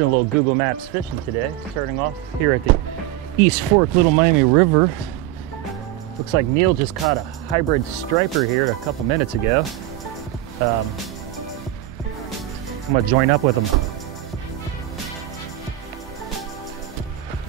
Doing a little Google Maps fishing today. Starting off here at the East Fork Little Miami River. Looks like Neil just caught a hybrid striper here a couple minutes ago. Um, I'm gonna join up with him.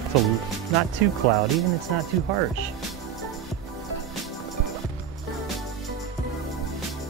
It's a, not too cloudy and it's not too harsh.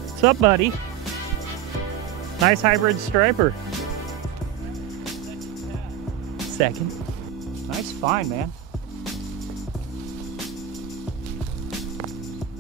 What's up, buddy? Nice hybrid striper. Second. Nice find, man.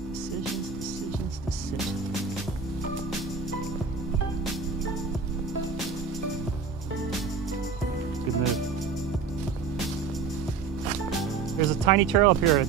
Decisions, decisions, decisions. Good move. There's a tiny trail up here.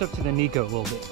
I'll up to the Nikko a little bit.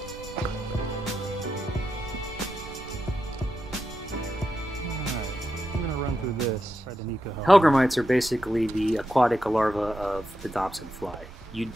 Alright, I'm gonna run through this. Try the Nikko. Hellgrammites are basically the aquatic larva of the Dobson fly. You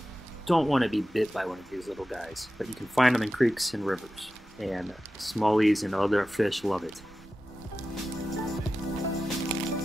don't want to be bit by one of these little guys, but you can find them in creeks and rivers. And smallies and other fish love it.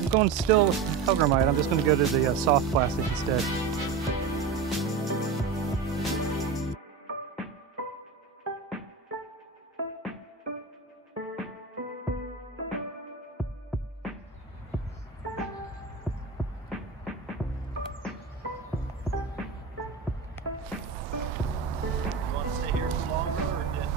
I'm going still with Hellgrammite. I'm just gonna go to the uh, soft plastic instead.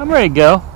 I'm ready to go.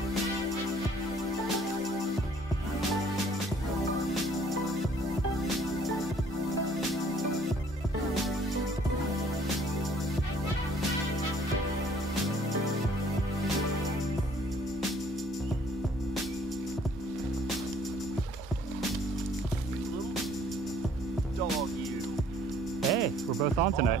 Both on tonight.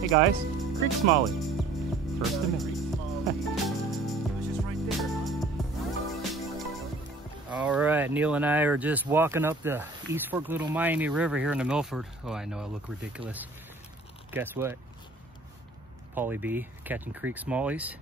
Hey guys, Creek smallie. First to me. It was just right there, huh? All right, Neil and I are just walking up the East Fork Little Miami River here in the Milford. Oh, I know I look ridiculous. Guess what? Polly B catching creek smallies.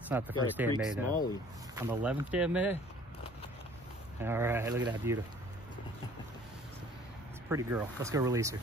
It's not the first day of May though. On the 11th day of May. All right, look at that beauty. It's a pretty girl. Let's go release her.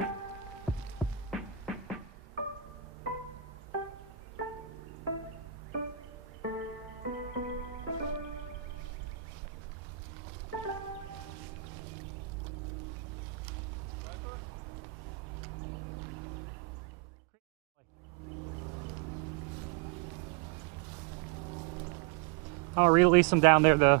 Oh, I'll release them down there though.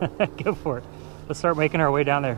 Go for it. Let's start making our way down there.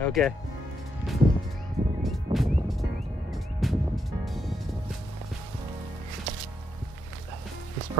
Okay.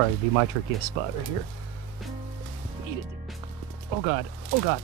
Probably be my trickiest spot right here. Eat it. Oh god. Oh god.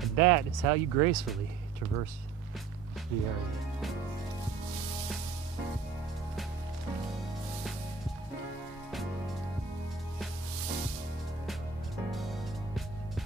and that is how you gracefully traverse the area.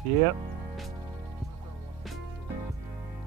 Yep.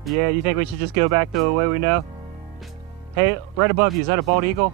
Yeah, you think we should just go back the way we know? Hey, right above you, is that a bald eagle?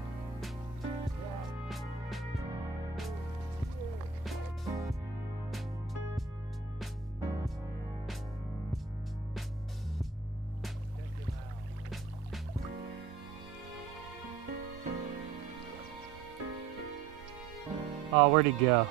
Oh, where'd he go?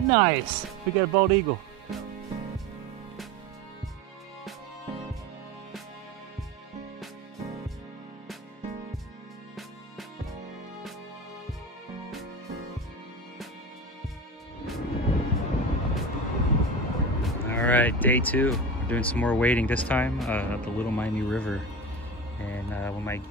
Nice. We got a bald eagle. All right, day two. We're doing some more wading this time uh, at the Little Miami River. And uh, we might,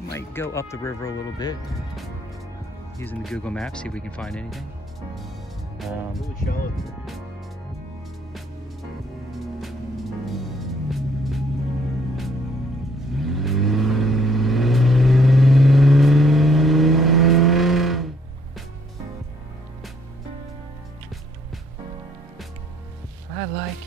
might go up the river a little bit using the Google Maps, see if we can find anything. Um, Really shallow.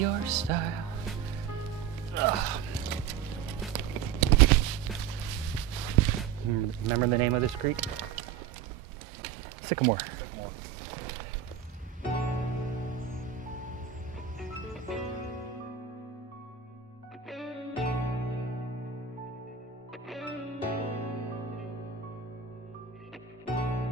Your style. Ugh. Remember the name of this creek? Sycamore.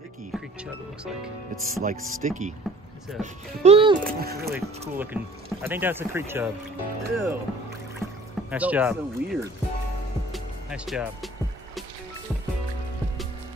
Sticky. Creek chub, it looks like. It's like sticky. It's a really, really cool looking. I think that's a creek chub. Ew. Nice Felt job. So weird. Nice job.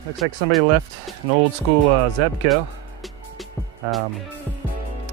Looks like somebody left an old school uh, Zebco. Um,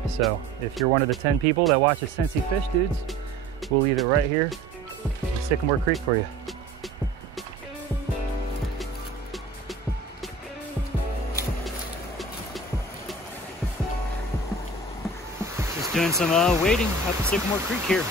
so if you're one of the 10 people that watches Cincy Fish Dudes, we'll leave it right here in Sycamore Creek for you. Doing some uh, wading up Sycamore Creek here.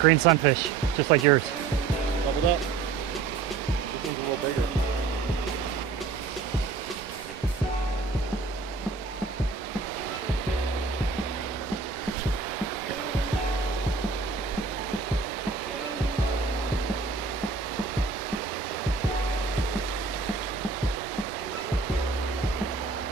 Green sunfish, just like yours. Doubled up. This one's a little bigger.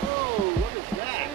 Oh, what is that?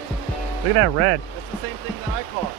Look at that red. That's the same thing that I caught.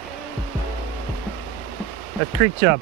That's creek chub.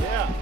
Yeah.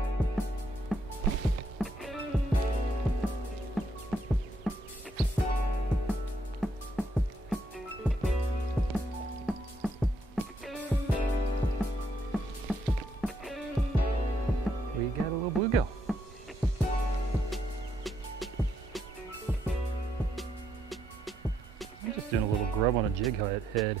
Grub on a jig head. head.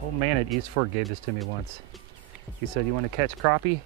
Old man at East Fork gave this to me once. He said, "You want to catch crappie?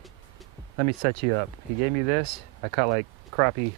Let me set you up." He gave me this. I caught like crappie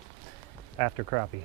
after crappie.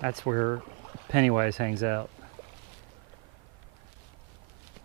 That's where Pennywise hangs out.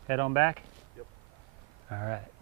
Head on back. Yep. All right.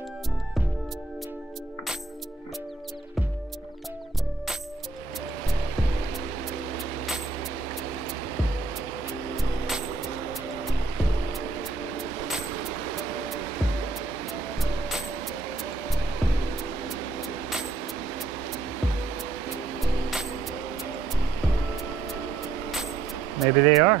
Maybe they are.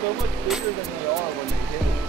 so much bigger than they are when they hit it.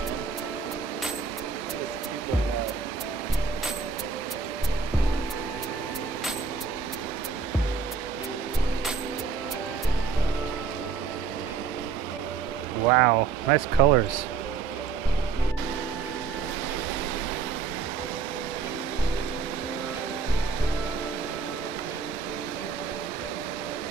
Wow, nice colors.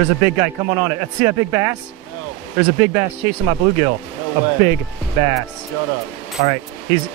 There's a big guy coming on it. See that big bass? No. There's a big bass chasing my bluegill. No a way. big bass. Shut up. All right, he's,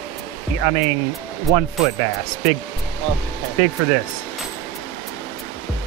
I mean, one foot bass. Big, Okay. big for this.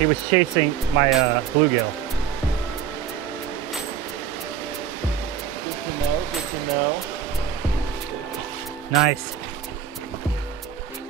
He was chasing my uh, bluegill. Good to know. Good to know. Nice.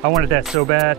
I wanted that so bad.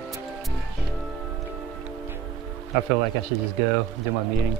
I feel like I should just go do my meeting.